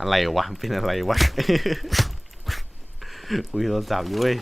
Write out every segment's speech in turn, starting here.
อะไรวะ เป็นอะไรวะคุยโทรศัพท์อยู่เว้ย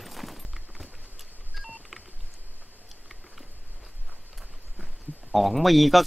ของมีก็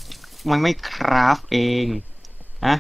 มันไม่คราฟเองฮะ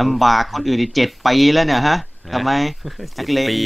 ลำบากคนอื่นอีกเจ็ดปีแล้วเนี่ยฮะทำไมนักเลงปี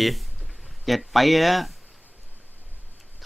เจ็ดปีแล้ว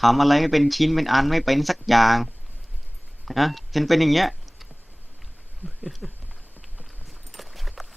ทำอะไรไม่เป็นชิ้นเป็นอันไม่เป็นสักอย่างนะฉันเป็นอย่างเงี้ย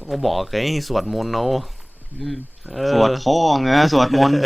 ก็บอกไงสวดมนต์เอาเออสวดพ่อไงสวดมนต์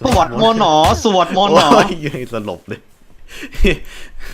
สวดมนต์หนอสวดมนต์หนอโอ้ยยังสลบเลย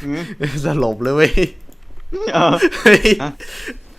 อืมสลบเลยเว้ยเออเฮ้ยฮะ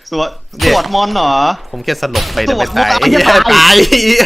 สวดเนี่สยวดมนต์หนอผมแค่สลบไปแต่สวไม่ดตายมนต์ไอ้เหี้ยตายตายไอ้เหี้ย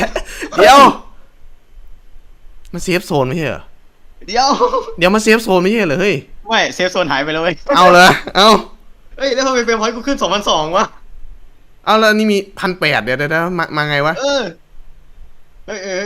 เดี๋ยวมันเซฟโซนไม่ใช่เหรอเดี๋ยวเดี๋ยวมันเซฟโซนไม่ใช่เหรอเฮ้ยไม่เซฟโซนหายไปแล้วเว้ยเอาเลยเอาเฮ้ยแล้วทำไมเป็นพอยต์กูขึ้นสองพันสองวะ เอาแล้วนี่มีพันแปดเดี๋ยวเดี๋ยวเดี๋ยวมามาไงวะ เออเออเออ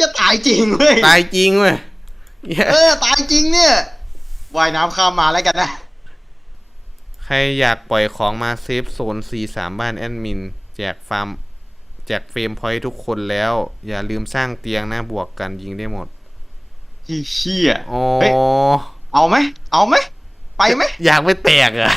จะตายจริงเว้ยตายจริงเว้ยเหี้ยเออตายจริงเนี่ยว่ายน้ำข้ามมาแล้วกันนะใครอยากปล่อยของมาเซฟโซน C3 บ้านแอดมิน แจกฟาร์มแจกเฟรมพอยต์ทุกคนแล้ว อย่าลืมสร้างเตียงนะบวกกันยิงได้หมดที่เชี่ยอ๋อเฮ้ย เอาไหมเอาไหมไปไหม อยากไปแตกอะ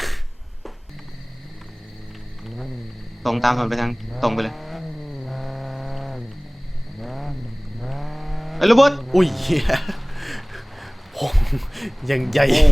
ตรงตามถนนไปทางตรงไปเลยไอ้ยโระเบิดอุ้ยเหี้ยโอ้ยังใหญ่โอ้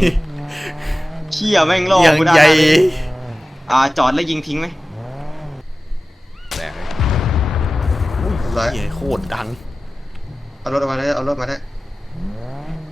เชี่ยแม่งล่อยังกูได้ใหญ่นะอ่าจอดแล้วยิงทิ้งไหมแตกร้อยเหี้ยโคตรดัง เอารถออกมาได้ เอารถมาได้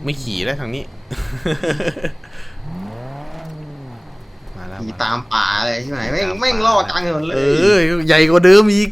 ไม่ขี่ได้ทางนี้ มาแล้วขี่มาตามป่าอะไรที่ไหนแม่งแม่งล่อกลางถนนเลยเออ ใหญ่กว่าเดิมอีก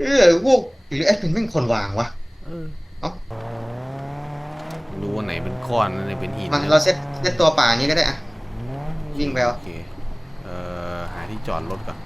เออพวกหรือแอดเป็นแม่งคนวางวะเออเอ้ารู้ว่าไหนเป็นก้อนอันไหนเป็นหินมาเราเซตเซตตัวป่าอย่างนี้ก็ได้อะวิ่งไปเอาโอเคเอ่อหาที่จอดรถก่อน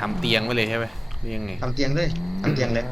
ทำเตียงไว้เลยใช่ไหมหรือยังไง ทำเตียงเลยทำเตียงเลย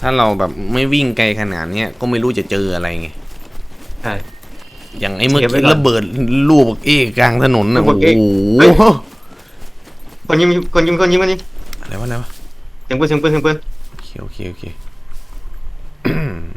ถ้าเราแบบไม่วิ่งไกลขนาดเนี้ยก็ไม่รู้จะเจออะไรไง ใช่ อย่างไอ้เมื่อเก็บไว้กี้ก่อนระเบิดลูกเอ้กลางถนนน่ะลูโอ้กเอ๊ะโหเฮ้ยคนยิงคนยิงคนยิงคนยิงอะไรวะอะไรวะเสียงปืนเสียงปืนเสียงปืนโอเคโอเคโอเค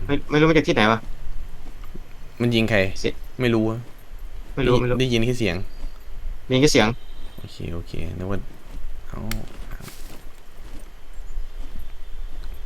ไม่ไม่รู้มาจากที่ไหนวะมันยิงใครเสียไม่รู้อะไม่รู้ไม่รู้ได้ยินแค่เสียงมีแค่เสียงโอเคโอเคนึกว่าเอา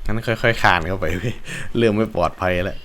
งั้นค่อยๆคลานเข้าไปเว้ยเรื่องไม่ปลอดภัยแล้ว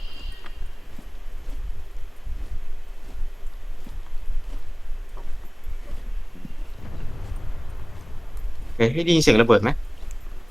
เฮ้ยให้ได้ยินเสียงระเบิดไหม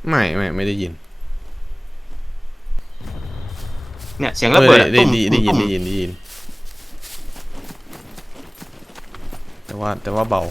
ไม่ไม่ไม่ได้ยินเนี่ยเสียงระเบิดออะอได้ตุ้มได้ได้ยินตุ้มได้ยินได้ยิน แต่ว่าแต่ว่าเบา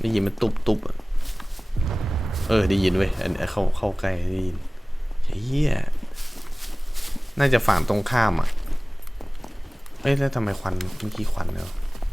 ได้ยินมันตุบตุบอะเออได้ยินเว้ยอันอันเข้าเข้าใกล้ได้ยินเฮียน่าจะฝั่งตรงข้ามอะเอ้ยแล้วทำไมควันเมื่อกี้ควันแล้ว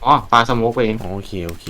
อ๋อปลาสโมกไปเองอ๋อโอเคโอเค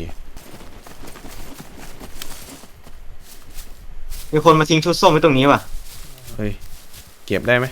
มีคนมาทิ้งชุดส้มไว้ตรงนี้ว่ะเฮ้ย เก็บได้ไหม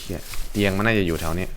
เฮียเตียงมันน่าจะอยู่แถวเนี้ย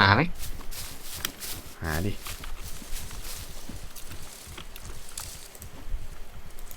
หาไหมหาดิ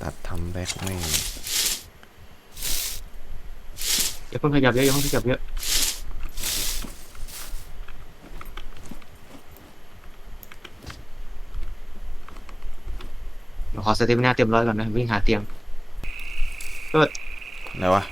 ตัดทำแบ็คไม่ง อย่าเพิ่งขยับเยอะอย่าเพิ่งขยับเยอะเดี๋ยวขอสเตมินาเต็มร้อยก่อนนะวิ่งหาเตียงอะไรวะ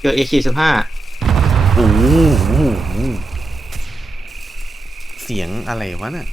เจอเอคีสิบห้าโอ้โหเสียงอะไรวะน่ะ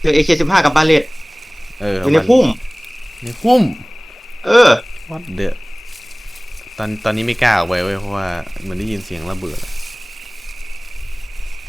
เจอเอคีสิบห้ากับบาเลตเอออยู่ในพุ่มในพุ่ม เออ วัดเดอะตอนตอนนี้ไม่กล้าออกไปเว้ยเพราะว่าเหมือนได้ยินเสียงระเบิดอะ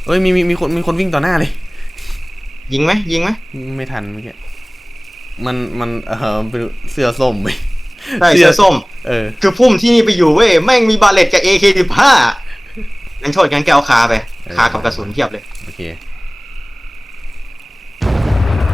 เอ้ยมีมีมีคนมีคนวิ่งต่อหน้าเลย ยิงไหมยิงไหมไม่ทันเมื่อกี้มันมันเออเป็นเสื้อส้มไปใช่เสื้เสื้ออส้ม เออ คือพุ่มที่นี่ไปอยู่เว้ยแม่งมีบาเลตกับเอคสิบห้างั้นโทษงั้นแกเอาคาไปเออ คากับกระสุนเทียบเลย โอเค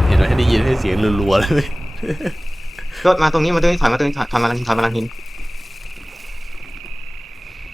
เห็นไหมได้ยินให้เสียงรัวๆเลย รถมาตรงนี้มาตรงนี้ถอยมาตรงนี้ถอยถอยมาลังหินถอยมาลังหิน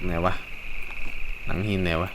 ไหนวะหลังหินไหนวะ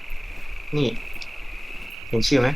นี่ เห็นชื่อไหม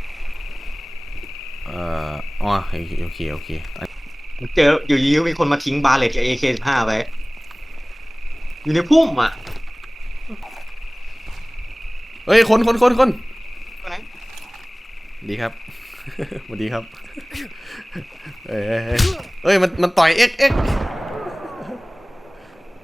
เอ่ออ๋อโอเคโอเคโอเคอันเจออยู่ยีมีคนมาทิ้งบาเลตกับ AK15 ไว้อยู่ในพุ่มอะเฮ้ยคนคนคนคนตัวไหนดีครับ สวัสดีครับเอ้ยเอ้ยเอ้ยเอ้ย มัน มันต่อยเอ็กเอ็ก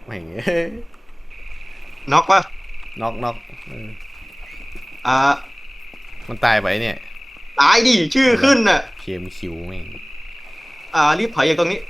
ไม่งเอ้ยน็อกปะน็อกน็อกเอออ่า มันตายไปเนี่ย ตายดิ ชื่อขึ้นน่ะ เคมคิวแม่งอ่า รีบถอยจากตรงนี้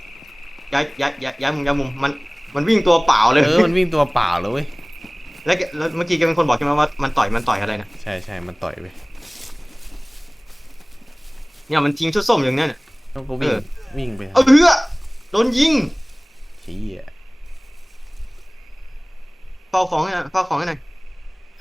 ย้ายย้ายย้ายย้ายมุมย้ายมุม มัน มันวิ่งตัวเปล่าเลย เออ มันวิ่งตัวเปล่าเลยเว้ย แล้วแกแล้วเมื่อกี้แกเป็นคนบอกใช่ไหมว่า มันต่อย มันต่อยอะไรนะ ใช่ใช่มันต่อยไป เนี่ยมันทิ้งชุดส้มอย่างเนี้ยน่ะแล้วก็วิ่งเออ วิ่งไปเออเหือโดนยิงเฮียเฝ้าของให้หน่อยเฝ้าของให้หน่อย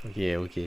โอเคโอเค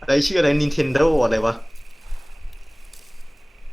อะไรชื่ออะไร Nintendo อะไรวะ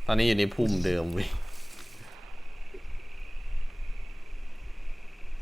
ตอนนี้อยู่ในพุ่มเดิมเว้ย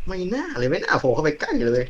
ไม่น่าเลยไม่น่าโผล่เข้าไปใกล้เลย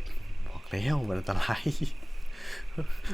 บอกแล้วมันอันตราย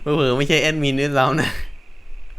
เผลอๆไม่ใช่แอดมินด้วยแล้วนะ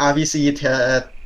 RPC เท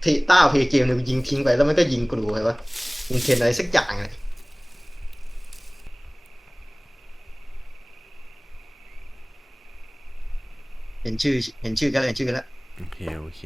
เทต้าเพย์เกมเนี่ยยิงทิ้งไปแล้วมันก็ยิงกรูไปวะยิงเทนอะไรสักอย่างเลยเห็นชื่อ เห็นชื่อกันแล้วเห็นชื่อกันแล้ว โอเค โอเค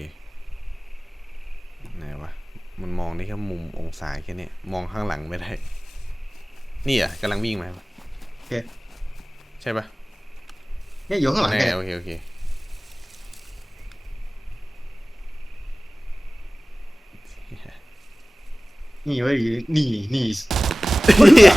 ไหนวะ มันมองได้แค่มุมองศาแค่เนี้ยมองข้างหลังไม่ได้ นี่อะกำลังวิ่งมาปะโอเค ใช่ปะเนี่ยอยู่ข้างหลังแน่แกเนี่ยโอเค โอเค นี่เว้ยนี่นี่เฮีย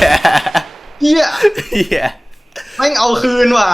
เฮียเฮียแม่งเอาคืนว่ะ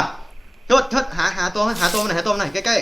โทษโทษหาหาตัวหาตัวมันหน่อยหาตัวมันหน่อยใกล้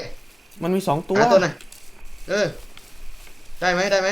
มันมีสองๆตัวหาตัวหน่อยเออ ได้ไหมได้ไหม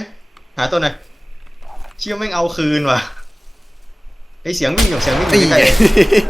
หาตัวหน่อยเชื่อแม่งเอาคืนว่ะไอเสียงวิ่งอยู่เสียงวิ่งอตียู่ใกล้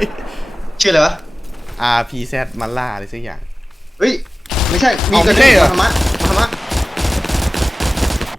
ๆชื่ออะไรวะ RPZ มาล่าอะไรสักอย่าง เฮ้ยไม่ใช่มีเอากระไม่ใช่ดิ่งเหรอธรรมะธรรมะ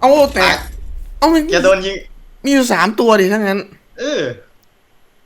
เอาแตก เอามันอย่าโดนยิง มีอยู่สามตัวดิทั้งนั้น เออ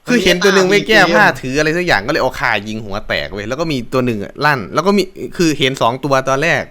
คือเห็นตัวหนึ่งไม่แก้ผ้าเกมถืออะไรสักอย่างก็เลยเอาคายิงหัวแตกเว้ยแล้วก็มีตัวหนึ่งอะลั่น แล้วก็มีคือเห็นสองตัวตอนแรก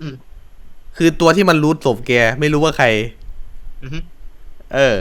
อืมคือตัวที่มันรูดศพแกไม่รู้ว่าใครอือฮึเออ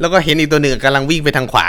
แล้วก็เห็นอีกตัวหนึ่งกำลังวิ่งไปทางขวา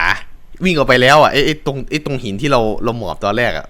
วิ่งออกไปแล้วอะไอ้ไอ้ตรงไอ้ตรงหินที่เราเราหมอบตอนแรกอะ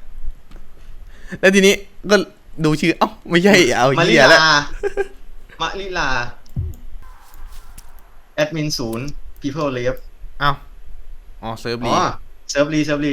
แล้วทีนี้ก็ดูชื่อ เอ้าไม่ใช่เอามาริเหี้ยแล้วลามาริลา แอดมินศูนย์ people live เอ้าอ๋อเซิร์ฟอ๋ลีอเซิร์ฟรีเซิร์ฟรี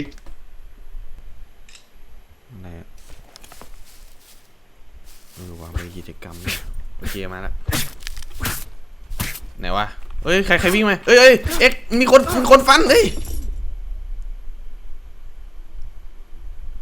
อะไรอะเออว่ามีกิจกรรมเนี่ยโอเคมาละไหนวะเอ้ยใครใครวิ่งมาเอ้ยเอ้ยเอ็กมีคนมีคนฟันเอ้ย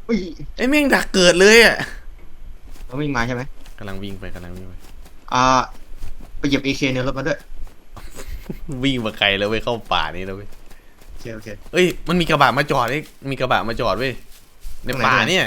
อุ้ยไอ้แม่งดักเกิดเลยอะเขาวิ่งมาใช่ไหมกำลังวิ่งไปกำลังวิ่งไปอ่าไปเหยียบ AK ในรถมาด้วย วิ่งมาไกลแล้วเว้ยเข้าป่านี่แล้วเว้ยโอเคโอเค เอ้ยมันมีกระบะมาจอดเอ้ยมีกระบะมาจอดเว้ยในตรงไหน ป่าตรงไหนเนี่ย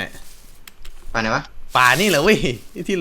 ไปไหนวะป่านี่เหรอเว้ยที่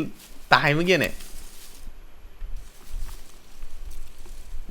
ตายเมื่อกี้เนี่ย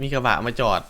มีกระบะมาจอด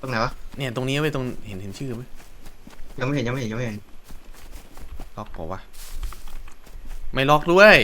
ตรงไหนวะเนี่ยตรงนี้เว้ยตรงเห็นเห็นชื่อไหมยังไม่เห็นยังไม่เห็นยังไม่เห็นล็อกเปล่าวะไม่ล็อกด้วย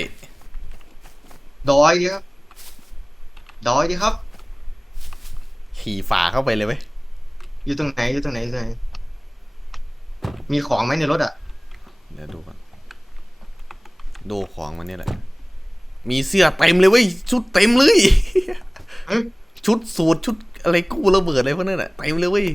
ดอยดีครับดอยดีครับ ขี่ฝาเข้าไปเลยเว้ยอยู่ตรงไหนอยู่ตรงไหนอยู่ตรงไหนมีของไหมในรถอะเดี๋ยวดูก่อนดูของมันเนี่ยแหละ มีเสื้อเต็มเลยเว้ยชุดเต็มเลยเอ้ยชุดสูทชุดอะไรกู้ระเบิดอะไรพวกนั้นอะเต็มเลยเว้ย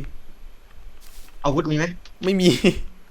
อาวุธมีไหมไม่มี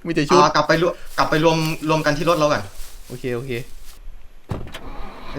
มีแต่ชุดอ่ากลับไปรวมกลับไปรวมรวมกันที่รถเราก่อนโอเคโอเค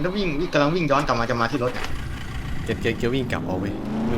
แล้ววิ่งวิ่งกำลังวิ่งย้อนกลับมาจะมาที่รถเนี่ยเจ็ดเกียร์เกียร์วิ่งกลับเอาไป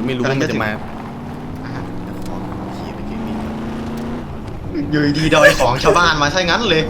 ไม่ไม่รู้กำลัว่างมันจะถึจะงมาอ่าฮะขอขี่ไปเกียร์วิ่งก่อนอยู่ดีๆดอยของชาวบ้านมาใช่งั้นเลย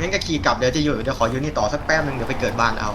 งั้นก็ขี่กลับเดี๋ยวจะอยู่เดี๋ยวขออยู่นี่ต่อสักแป๊บนึงเดี๋ยวไปเกิดบ้านเอา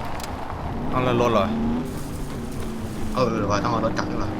เอาแล้วรถเหรอ เออหรือว่าต้องเอารถกลับดีกว่า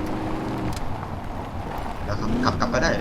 เดี๋ยวขับขับกลับก็ได้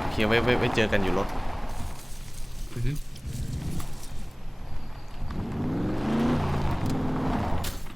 โอเคไว้ไว้ไว้เจอกันอยู่รถ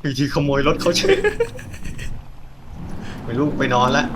อยู่ที่ขโมยรถเขาเฉยไม่รู้ไปนอนแล้ว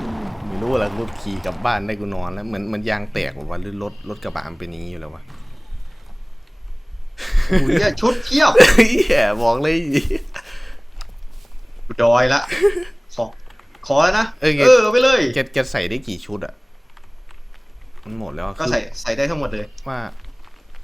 ไม่รู้แล้วกูขี่กลับบ้านได้กูนอนแล้วเหมือนเหมันยางแตกแบบว่าหรือรถรถกระบะมันเป็นอย่างนี้อยู่แล้ววะอุ้ยเนี่ยชุดเทียบเฮียบอกเลยดอยละขอขอแล้วนะเออแกเออเอาไปเลย แกแกใส่ได้กี่ชุดอะมันหมดแล้วอะก็คือใส่ใส่ได้ทั้งหมดเลย ว่า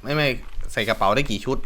ไม่ไม่ใส่กระเป๋าได้กี่ชุด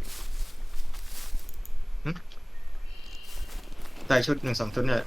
ใส่ชุดหนึ่งสองชุดเนี่ย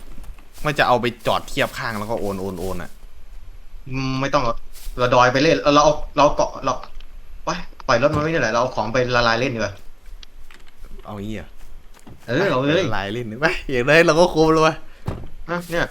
ว่าจะเอาไปจอดเทียบข้างแล้วก็โอนโอนโอนอะอืมไม่ต้องหรอกเราดอยไปเล่นเราเอาเราเกาะเราไปปล่อยรถมันไม่ได้แหละเราเอาของไปละลายเล่นดีกว่าเอาเหี้ยเออเอาเลยลายเล่นไปอย่างไรเราก็คุมเลยวะอะเนี่ย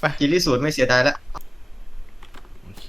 ไปกินที่สูตรไม่เสียดายแล้วโอเค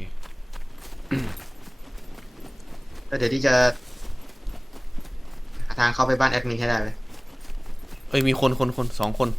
แล้วเดี๋ยวที่จะหาทางเข้าไปบ้านแอดมินให้ได้ไหม เอ้ยมีคนคนคนสองคน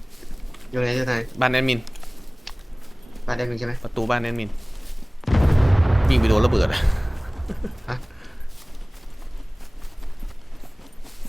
อยู่ไหนอยู่ไหนบ้านแอดมิน บ้านแอดมินใช่ไหมประตูบ้านแอดมินวิ่งไปโดนระเบิดอะฮะ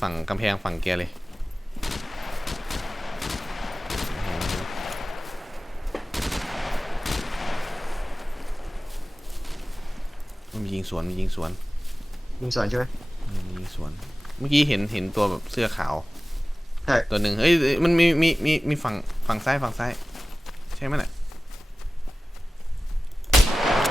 ฝั่งกำแพงฝั่งแกเลย มันมียิงสวนมียิงสวนยิงสอนใช่ไหมมียิงสวน เมื่อกี้เห็นเห็นตัวแบบเสื้อขาว ใช่ ตัวหนึ่งเฮ้ยเอ้ยมันมีมีมีมีฝั่งฝั่งซ้ายฝั่งซ้าย ใช่ไหมน่ะ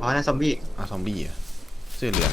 อ๋อนั่นซอมบี้อะซอมบี้เหรอะเสื้อเหลือง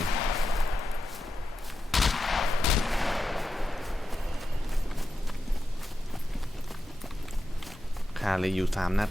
คาเลยอยู่สามนัด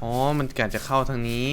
อ๋อมันกะจะเข้าทางนี้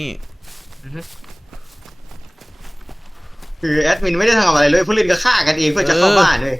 คือแอดมินไม่ได้ทำอะไรเลยผู้เล่นก็ฆ่ากันเองเพื่อจะเข้าเออบ้านเลย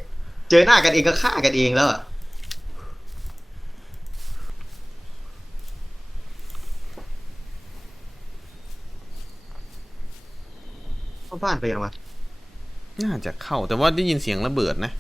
เจอหน้ากันเองก็ฆ่ากันเองแล้วอะเข้าบ้านไปยังวะน่าจะเข้าแต่ว่าได้ยินเสียงระเบิดนะ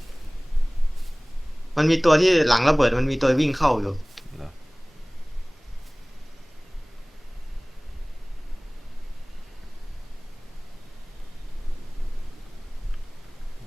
มันมีตัวที่หลังระเบิดมันมีตัววิ่งเข้าอยู่ เหรอ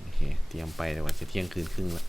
โอเค เตรียม ไปแต่ว่าจะเที่ยงคืนครึ่งแล้ว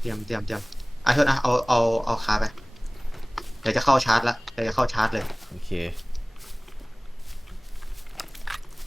เตรียมเตรียมเตรียมอะโทษนะเอาเอาเอาคาไปเดี๋ยวจะเข้าชาร์จละเดี๋ยวจะเข้าชาร์จเลย โอเค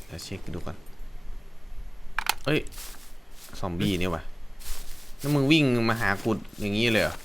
เดี๋ยวเช็คดูก่อนเอ้ย ซอมบี้เนี่ยวะแล้วมึงวิ่งมาหากูอย่างนี้เลยเหรอ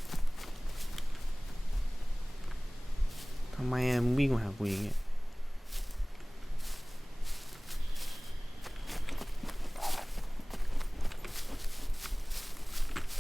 ทำไมอะมึงวิ่งมาหากูอย่างเงี้ย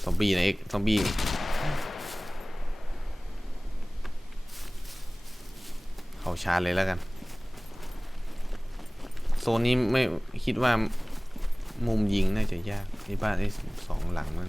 ซอม บี้นะเอ็กซอมบี้เขาชาร์จเลยแล้วกัน โซนนี้ไม่คิดว่ามุมยิงน่าจะยากในบ้านไอ้สองหลังมัน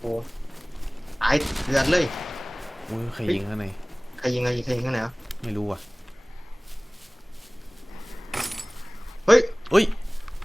โอ้ตายเดือดเลยอุ้ยใครยิงข้างในใครยิงใครยิงใครยิงข้างไหนวะไม่รู้อะ เฮ้ย เฮ้ย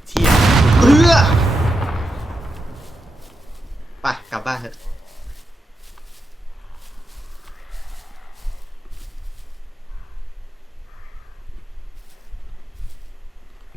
เที่ย เพื่อไปกลับบ้านเถอะ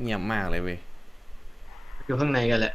เงียบมากเลยเว้ยอยู่ข้างในกันแหละ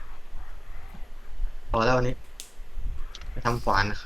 พอแล้ววันนี้ไปทำฝานนะ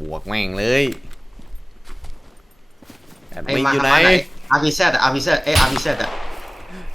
บวกแม่งเลยแอดไอ้มินมาอยู่ไหนมาไหน RPZ อะ RPZ เอ้ย RPZ อะ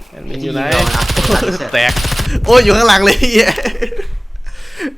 แอดมินอยู่ไหนไอ้ที่ยิงเราอะ RPZ แตกโอ้ยอยู่ข้างหลังเลยเหี้ย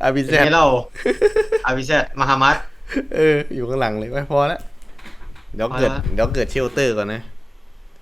อาบิเป็นเซไงเรา RPZ มาฮามัด เอออยู่ข้างหลังเลยไม่พอแล้วเดี๋ยวพอเกิดแล้วเดี๋ยวเกิดเชลเตอร์ก่อนนะ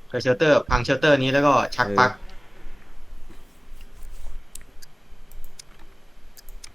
เกิดเชลเตอร์พังเชลเตอร์นี้แล้วก็ชักปลั๊ก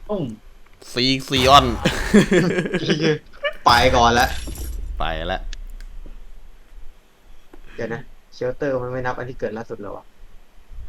ตุ้มซีซีออน ไปก่อนแล้วไปแล้วเดี๋ยวนะเชลเตอร์มันไม่นับอันที่เกิดล่าสุดแล้วอะ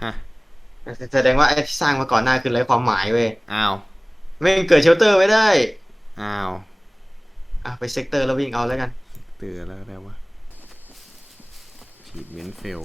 ฮะแสดงว่าไอ้ที่สร้างมาก่อนหน้าคือไร้ความหมายเว้ยอ้าวไม่งเกิดเชลเตอร์ไม่ได้อ้าวอะไปเซกเตอร์แล้ววิ่งเอาแล้วกันเตือนแล้วก็ได้ว่า ฉีดเมนเฟล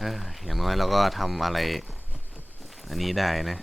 เอ้ยอย่างน้อยเราก็ทำอะไร อันนี้ได้นะ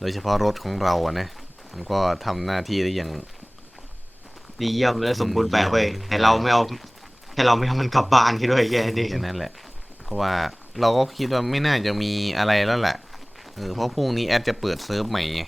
โดยเฉพาะรถของเราอะนะ มันก็ทำหน้าที่ได้อย่างดีเยี่ยมและสมบูรณ์แบบอืมเว้ยแต่เราไม่เอาแค่เราไม่เอามันกลับบ้านแค่ด้วยแค่นี้แค่นั้นแหละ เพราะว่าเราก็คิดว่าไม่น่าจะมีอะไรแล้วแหละ เออเพราะพรุ่งนี้แอดจะเปิดเซิร์ฟใหม่ไง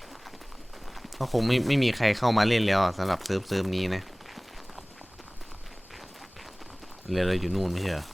ก็คงไม่ไม่มีใครเข้ามาเล่นแล้วอะสำหรับเซิร์ฟเซิร์ฟนี้นะเรือเราอยู่นู่นไม่ใช่เหรอ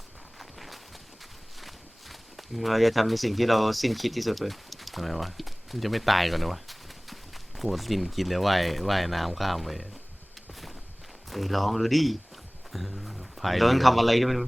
เราจะทำในสิ่งที่เราสิ้นคิดที่สุดเลยทำไมวะมันจะไม่ตายก่อนนะวะโคตรสิ้นคิดเลยว่ายว่ายน้ำข้ามไปเอ้ยลองดูดิพายเราต้องทำอะไรที่มัน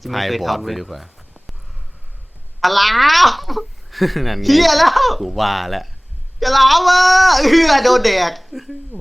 ที่ไม่พายเคยบอร์ดทำไปเลยดีกว่าอะไรแล้ว นั่นไงเฮียแล้วกูว่าแล้วจะล้ามาเฮือโดนแดก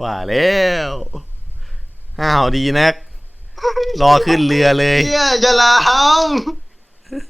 ว่าแล้วอ้าวดีนัก รอขึ้นเรือเลยเฮียจะล้าม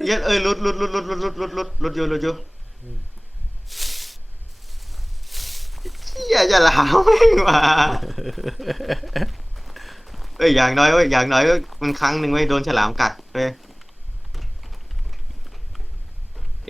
เฮียเอ้ยหลุดหลุดหลุดหลุดหลุดหลุดหลุดหลุดหลุดอยู่หลุดอยู่เฮียจะล้ามไม่มาเอ้ยอย่างน้อยเว้ยอย่างน้อยก็มันครั้งหนึ่งเว้ยโดนฉลามกัดเว้ย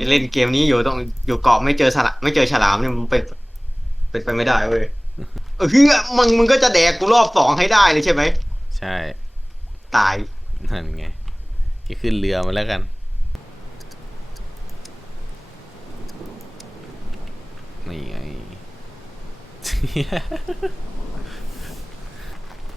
เล่นเกมนี้อยู่ต้องอยู่เกาะไม่เจอฉลามไม่เจอฉลามเนี่ยมันเป็นเป็นไปไม่ได้เว้ยเออเฮียมึงมึงก็จะแดกกูรอบสองให้ได้เลยใช่ไหมใช่ตายนั่นไงจะขึ้นเรือมาแล้วกัน นี่ไง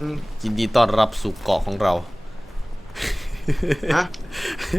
อืมยินดีต้อนรับสู่เกาะของเรา ฮะ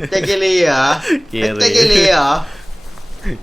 ใจเกเรเหรอเกเรใจเกเรเหรอ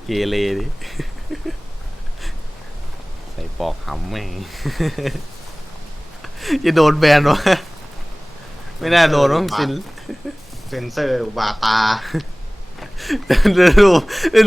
เกเรดิ ใส่ปอกหำแม่ง จะโดนแบนวะไม่น่าโดนต้องสินเซนเซอร์บาตาดูดู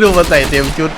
ดูมาใส่เต็มชุด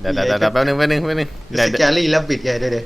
เดี๋ยวเดี๋ยวเดี๋ยวแป๊บนึงแป๊บนึงแป๊บนึงเดี๋ยวสแกลี่แล้วบิดไงด้วยเด้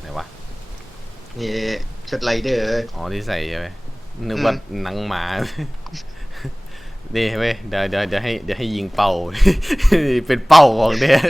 ไหนวะนี่ ชุดไรเดอร์ อ๋อที่ใส่ใช่ไหมนึกว่าหนังหมา นี่เว้ยเดี๋ยวเดี๋ยวเดี๋ยวให้เดี๋ยวให้ยิงเป้าเป็นเป้าของเนี่ย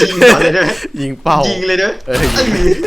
ยิงก่อนเลยด้วยยิงเป้ายิงเลยด้วยเออยิง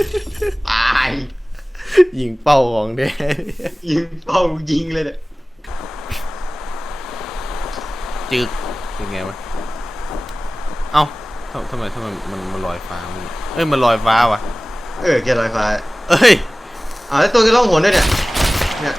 ตาย ยิงเป้าของเนี่ยยิงเป้ายิงเลยเนี่ยจึกเป็นไงวะ เอ้าทำทำไมทำไมมันมันลอยฟ้ามันเอ้ยมันลอยฟ้าวะ เออแกลอยฟ้า เอ้ย อ่าแล้วตัวแกล่องหนด้วยเนี่ย เนี่ย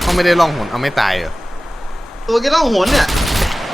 เขาไม่ได้ล่องหนเอาไม่ตายเหรอ ตัวแกล่องหนเนี่ย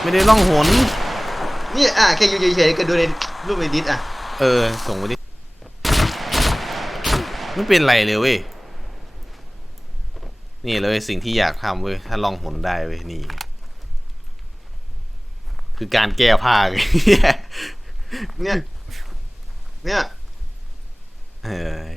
ไม่ได้ล่องหน นี่อะแกอยู่เฉยๆก็ดูในรูปในดิสอะ เออ ส่งมาดิ ไม่เป็นไรเลยเว้ย นี่เลยสิ่งที่อยากทำเว้ย ถ้าลองหนได้เว้ย นี่ คือการแก้ผ้าไงเนี่ย เนี่ย เออ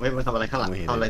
ไม่มาทำอะไรข้างหลังไม่เห็น ทำอะไร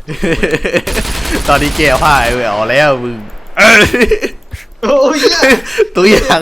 ตอนนี้แก้ผ้าเว้ยเอาแล้วมึงเออโอ้ยเนี่ยตัวอย่าง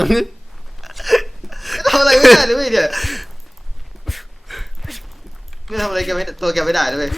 ทำอะไรไม่ได้เลยเว้ยเนี่ยไม่ทำอะไรแกไม่ตัวแกไม่ได้เลยเว้ย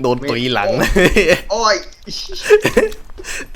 โดนตุยหลัง โอ้ย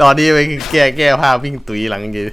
ตอนนี้ไปคือแก้แก้ผ้าวิ่งตุยหลังจริง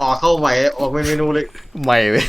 ออกเข้าใหม่ออกเมนูเลย ใหม่เว้ย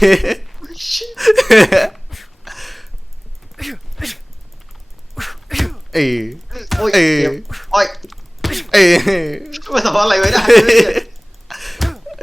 เออโอ้ยเออเจ็บโอ้ยเออมาทำอะไรไม่ได้เลยเนี่ย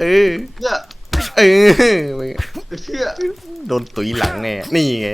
เออเนี่ยเออเชื่อโดนตุยหลังแน่นี่ไง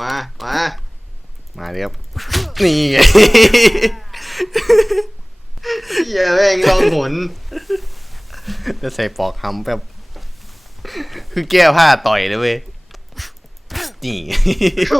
มามามาเรียบนี่ไงเหี้ยแม่งลองหนจะใส่ปลอกหำแบบ คือแก้ผ้าต่อยเลยเว้ย นี่โ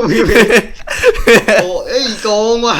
อ้เอ้ยโกงว่ะ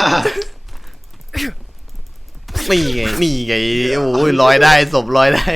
นี่ไงนี่ไงโอ้ยลอยได้ศพลอยได้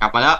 กลับมาแล้ว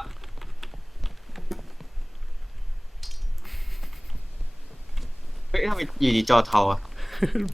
เฮ้ยทำไมอยู่ดีจอเทาอะ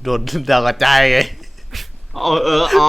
โดนดาวกระจายไงอ๋อเอออ๋อ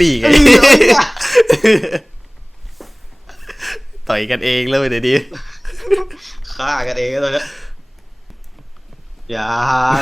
นี่ไงเอ้ยเอ้ยอะต่อยกันเองเลยเดี๋ยวนี้ฆ่ากันเองตอนเนี้ยอย่า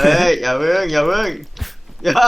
เอ้ยอย่าเพิ่งอย่าเพิ่งอย่า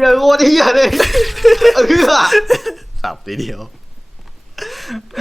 อย่าโง่ที่อย่าเลยเออสับทีเดียว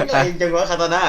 ไงจังวะคาตาน่า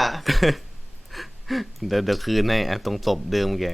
เดี๋ยวเดี๋ยวคืนให้อะตรงศพเดิมแก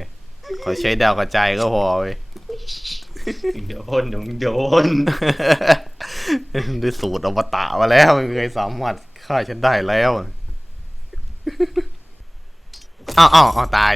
ขอใช้ดาวกระจายก็พอเว้ย เดี๋ยวพ่นเดี๋ยวเดี๋ยวพ่นด้วยสูตรอวตารมาแล้วไม่มีใครสามารถฆ่าฉันได้แล้วอ้าวอ้าวอ้าวตาย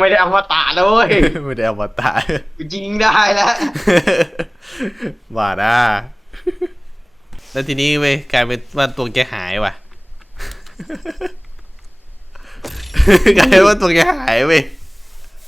ไม่ได้เอามาตาเลยไม่ได้อวตารยิงได้แล้วว่าด้าแล้วทีนี้เว้ยกลายเป็นว่าตัวแกหายว่ะกลายเป็นว่าตัวแกหายเว้ย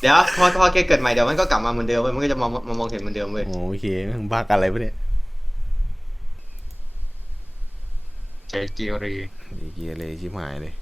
เดี๋ยวพอพอแกเกิดใหม่เดี๋ยวมันก็กลับมาเหมือนเดิมเว้ยมันก็จะมองมามองเห็นเหมือนเดิมเว้ยโอเคมึงบ้ากันอะไรปะเนี่ยใจเกียวรีดีเกียเลยชิบหายเลย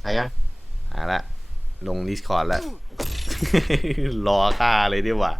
ใช่ยังเอาละลง Discord แล้ว รอฆ่าเลยดีกว่า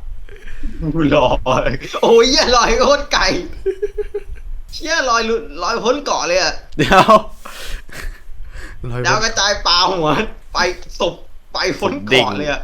ลอยโอ้ยเหี้ยลอยโคตรไกลเชี่ยลอยหลุดลอยพ้นเกาะเลยอะเดี๋ยวลอยดาวกระจายปลาหัวไปศพ ไปพ้นเกาะเลยอะ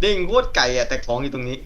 เด้งโคตรไกลอะแต่ของอยู่ตรงนี้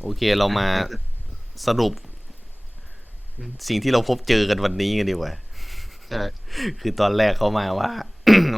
โอเคเรามาสรุป สิ่งที่เราพบเจอกันวันนี้กันดีกว่าใช่คือตอนแรกเขามาว่า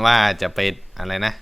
ว่าจะไปอะไรนะ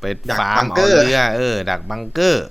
ไปดักฟาร์บัมงเอาเกอร์เรือเออ ดักบังเกอร์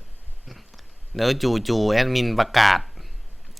แล้วจูจูแอดมินประกาศ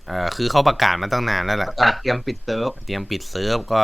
เอ่อคือเขาประกาศมาตั้งนานแล้วแหปละระกาศเตรียมปิดเซิร์ฟเตรียมปิดเซิร์ฟก็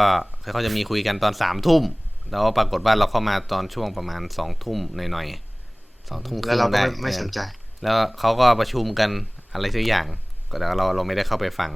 เขาจะมีคุยกันตอนสามทุ่ม แล้วปรากฏว่าเราเข้ามาตอนช่วงประมาณสองทุ่มหน่อยๆสองทุ่มคแล้วรึ่งเราก็ได้ไม่ไม่สนใจ แล้วเขาก็ประชุมกันอะไรสักอย่างก็แต่เราเราไม่ได้เข้าไปฟัง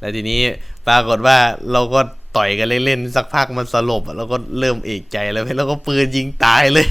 แล้วทีนี้ปรากฏว่าเราก็ต่อยกันเล่นๆสักพักมันสลบอะเราก็เริ่มเอกใจแล้วเว้ยแล้วก็ปืนยิงตายเลย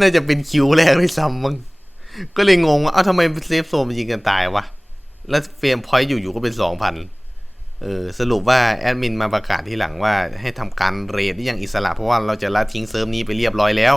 น่าจะเป็นคิวแรกด้วยซ้ำมั้งก็เลยงงว่าเอ้าทำไมเซฟโซนมันยิงกันตายวะ แล้วเฟรมพอยต์อยู่ๆก็เป็นสองพัน เออสรุปว่าแอดมินมาประกาศที่หลังว่าให้ทำการเรทได้อย่างอิสระ เพราะว่าเราจะละทิ้งเซิร์ฟนี้ไปเรียบร้อยแล้ว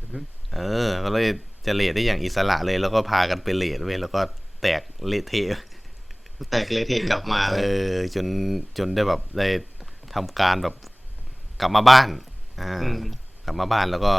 อือฮึเออก็เลยจะเรทได้อย่างอิสระเลยแล้วก็พากันไปเรทเว้ยแล้วก็แตกเละเทะแตกเละเทะกลับมาเลเอยอจนจนได้แบบได้ทำการแบบกลับมาบ้าน อ่ามกลับมาบ้านแล้วก็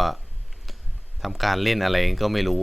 ทำการเล่นอะไรก็ไม่รู้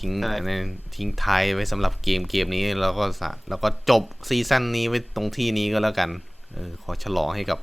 ทิ้งใช่ อันนั้นทิ้งท้ายไว้สำหรับเกมเกมนี้แล้วก็สะแล้วก็จบซีซั่นนี้ไว้ตรงที่นี้ก็แล้วกันเออขอฉลองให้กับ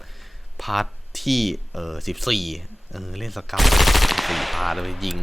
พาร์ทที่เออสิบสี่เออเล่นสกัมสี่พาร์ทเลยยิง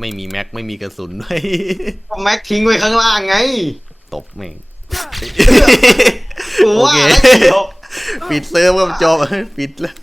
ไม่มีแม็กไม่มีกระสุนด้วย ก็แม็กทิ้งไว้ข้างล่างไงตบแม่ง กูว่าโอเค แล้วเดี๋ยว ปิดเซิร์ฟก็จบ ปิดแล้ว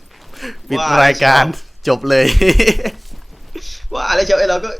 ปิดว่ารายการจบเลย ว่าอะไรเชียวไอ้เราก็อี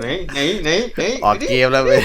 ไหนไหนไหนไหนออกเกมแล้วเว้ย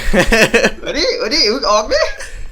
มาดิมาดิมึงออกดิ